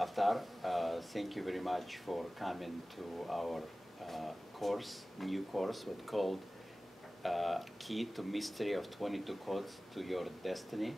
Avtar, uh, thank you very much for coming to our uh, course, new course, what called uh, Key to Mystery of 22 Codes to Your Destiny.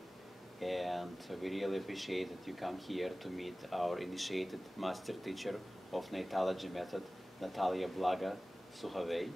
And we really appreciate that you come here to meet our initiated master teacher of Natalology method, Natalia Blago Suhavey.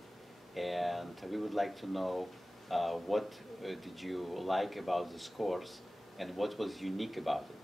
And we would like to know uh, what uh, did you like about this course and what was unique about it.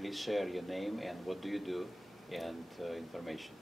Please share your name and what do you do and uh, information.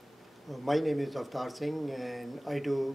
Uh, My name is Avtar Singh and I do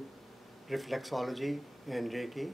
reflexology and Reiki.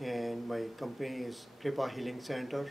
And my company is Kripa Healing Center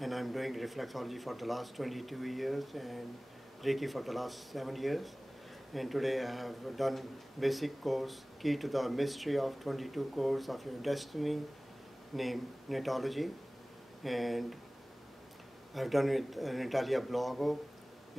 and I'm doing reflexology for the last 22 years and Reiki for the last seven years. And today I have done basic course, Key to the Mystery of 22 Codes of Your Destiny, named Natalology. And I've done it with Natalia Blago,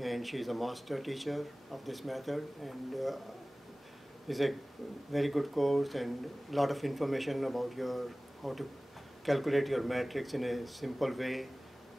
and she's a master teacher of this method, and uh, it's a very good course and a lot of information about your how to calculate your matrix in a simple way,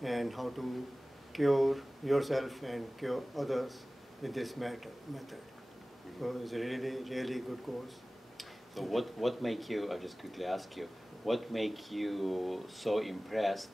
and how to cure yourself and cure others with this method. method. So it's a really really good course. So what, what make you, I'll just quickly ask you, what make you so impressed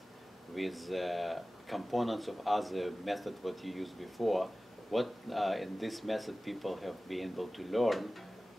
with uh, components of other method what you used before? What uh, in this method people have been able to learn?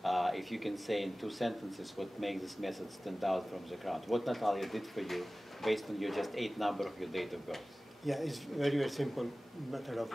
Uh, if you can say in two sentences what makes this method stand out from the crowd? What Natalia did for you based on your just eight number of your date of birth? Yeah, it's very very simple method of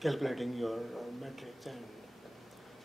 calculating your uh, matrix and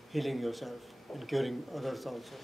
healing yourself and curing others also.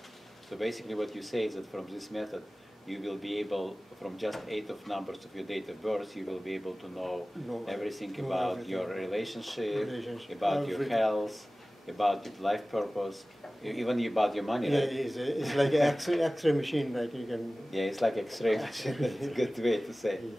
So basically what you say is that from this method, you will be able, from just eight of numbers of your date of birth, you will be able to know Know everything know about everything. your relationship, Relationship, about your health, about your life purpose, even about your money, Yeah, right? it's, it's like an X-ray, X-ray machine, like you can. Yeah, it's like X-ray machine, that's a good way to say. Yeah.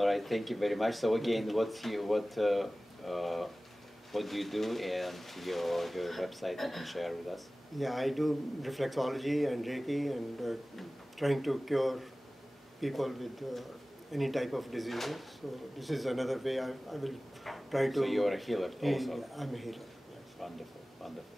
All right, thank you very much. So again, what's you, what, uh, uh, what do you do and your, your website you can share with us? Yeah, I do reflexology and Reiki and uh, trying to cure people with uh, any type of diseases. So this is another way I, I will try to. So you're a healer also? I'm a healer. Yes. Wonderful, wonderful.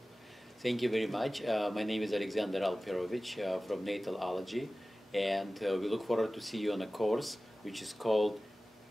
Thank you very much. Uh, my name is Alexander Alperovich uh, from Natalology, and uh, we look forward to see you on a course which is called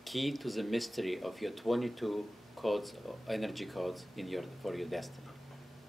Key to the Mystery of Your 22 Codes, uh, Energy Codes in your for your destiny.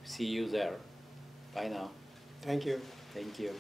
See you there. Bye now. Thank you. Thank you.